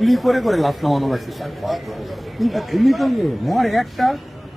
গুলি করে করে লাশ নামানো লাগছে স্যার। কিন্তু এমনি তো মর একটা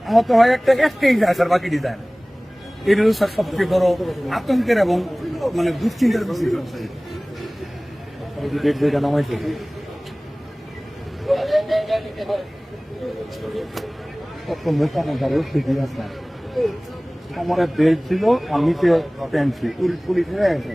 আহত হয় একটা একটাই যায় স্যার বাকি ডিজাইন এটা হলো স্যার সবচেয়ে বড় আতঙ্কের এবং মানে দুশ্চিন্তার বিষয়। কত মোটা মোটা ঠিকই আছে কোমরে বেল্ট ছিল আর নিচে প্যান্ট ছিল। পুলিশ হয়ে গেছে।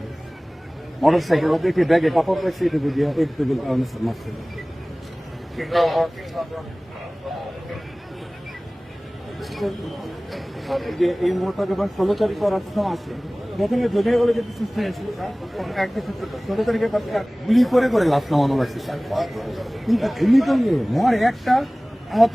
মোটর দেখে ব্যাগে কাপড় পাইছে এটা বুঝিয়ে একটু কারণে মারছে এই ষোলো তারিখ করার সময় আছে কিন্তু ইয়ে, একটা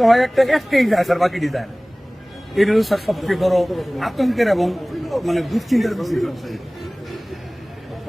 হয় একটা একটাই যায় স্যার স্যার সবচেয়ে বড় আতঙ্কের এবং মানে দুশ্চিন্তার বিষয়